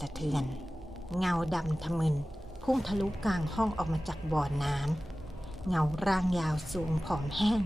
สะเทือน เงาดำทะมึน พุ่งทะลุกลางห้องออกมาจากบ่อน้ำเงาร่างยาวสูงผอมแห้ง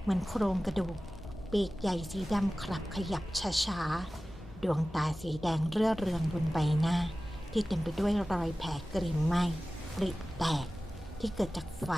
เหมือนโครงกระดูก ปีกใหญ่สีดำครับขยับช้าๆ ดวงตาสีแดงเรื่อเรืองบนใบหน้า ที่เต็มไปด้วยรอยแผลกริมไหม้ปริแตกที่เกิดจากไฟ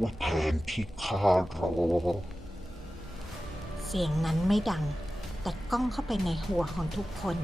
ว่าแทนที่ข้ารอเสียงนั้นไม่ดัง แต่ก้องเข้าไปในหัวของทุกคน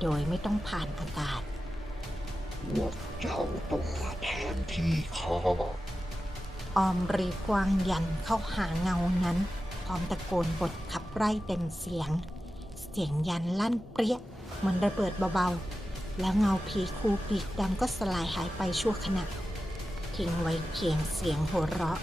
โดยไม่ต้องผ่านอากาศว่าเจ้าต้องมาแทนที่ข้าออมรีบวางยันเข้าหาเงานั้น พร้อมตะโกนบทขับไล่เต็มเสียง เสียงยันลั่นเปรี้ยเหมือนระเบิดเบาๆ แล้วเงาผีคูปีกดำก็สลายหายไปชั่วขณะ ทิ้งไว้เพียงเสียงหัวเราะ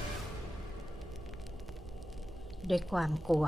ด้วยความกลัว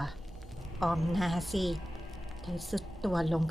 ออมนาซีเธอสุดตัวลง